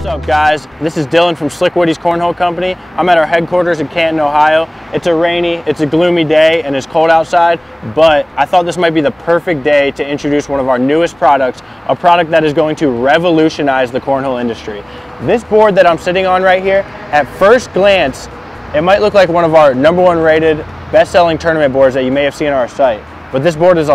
What's up guys? This is Dylan from Slick Woody's Cornhole Company. I'm at our headquarters in Canton, Ohio. It's a rainy, it's a gloomy day and it's cold outside, but I thought this might be the perfect day to introduce one of our newest products, a product that is going to revolutionize the cornhole industry. This board that I'm sitting on right here, at first glance, it might look like one of our number one rated, best-selling tournament boards that you may have seen on our site, but this board is a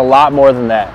lot more than that.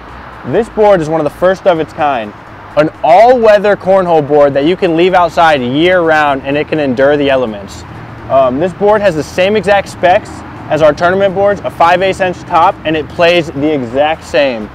This board is one of the first of its kind an all-weather cornhole board that you can leave outside year-round and it can endure the elements. Um, this board has the same exact specs as our tournament boards, a 5 8 inch top, and it plays the exact same.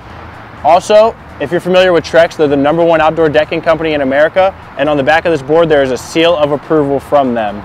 Also, if you're familiar with Trex, they're the number one outdoor decking company in America, and on the back of this board there is a seal of approval from them.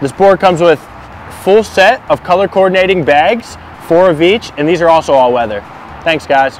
This board comes with a full set of color coordinating bags, four of each, and these are also all weather. Thanks guys.